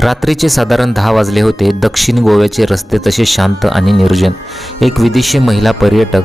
रात्रीचे साधारण दहा वाजले होते. दक्षिण गोव्याचे रस्ते तसे शांत आणि निर्जन. एक विदेशी महिला पर्यटक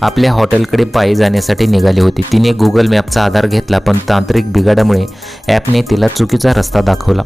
आपल्या हॉटेलकडे पायी जाण्यासाठी निघाली होती. तिने गुगल मॅपचा आधार घेतला पण तांत्रिक बिघाडामुळे ॲपने तिला चुकीचा रस्ता दाखवला.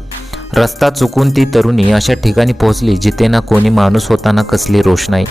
रस्ता चुकून ती तरुणी अशा ठिकाणी पोहोचली जिथे ना कोणी माणूस होता ना कसली रोषणाई.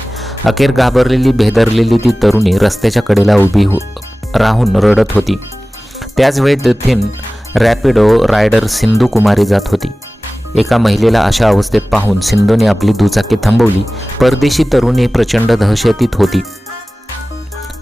अखेर घाबरलेली भेदरलेली ती तरुणी रस्त्याच्या कडेला उभी हो राहून रडत होती. त्याचवेळी वेळी रॅपिडो रायडर सिंधू कुमारी जात होती. एका महिलेला अशा अवस्थेत पाहून सिंधूने आपली दुचाकी थांबवली. परदेशी तरुणी प्रचंड दहशतीत होती.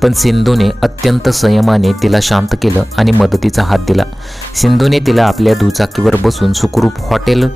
पण सिंधूने अत्यंत संयमाने तिला शांत केलं आणि मदतीचा हात दिला. सिंधूने तिला आपल्या दुचाकीवर बसून सुखरूप हॉटेल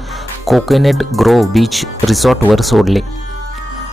कोकोनट ग्रो बीच रिसॉर्टवर सोडले.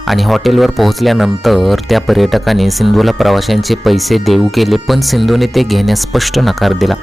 आणि हॉटेलवर पोहोचल्यानंतर त्या पर्यटकाने सिंधूला प्रवाशांचे पैसे देऊ केले पण सिंधूने ते घेण्यास स्पष्ट नकार दिला.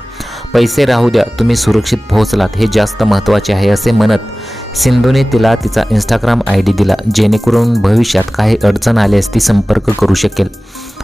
पैसे राहू द्या तुम्ही सुरक्षित पोहोचलात हे जास्त महत्त्वाचे आहे असे म्हणत सिंधूने तिला तिचा इंस्टाग्राम आय डी दिला जेणेकरून भविष्यात काही अडचण आल्यास ती संपर्क करू शकेल.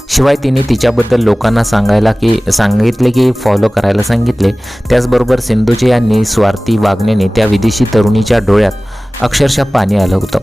शिवाय तिने तिच्याबद्दल लोकांना सांगायला की सांगितले की फॉलो करायला सांगितले. त्याचबरोबर सिंधूचे या निस्वार्थी वागण्याने त्या विदेशी तरुणीच्या डोळ्यात अक्षरशः पाणी आलं होतं.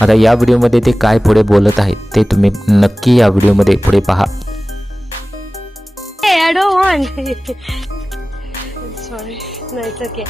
आता या व्हिडिओमध्ये ते काय पुढे बोलत आहेत ते तुम्ही नक्की या व्हिडिओमध्ये पुढे पहा. Sorry. No, it's okay.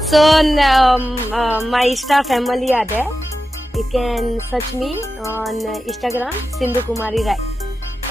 So, um, uh, my Insta family are there. You can search me on uh, Instagram, Sindhu Kumari Rai.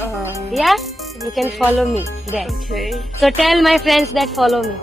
Uh, Yeah, you can follow me there. okay. So tell my friends that follow me.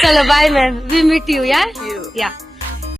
Chalo, bye, ma'am. We meet you. Yeah. Thank You. Yeah.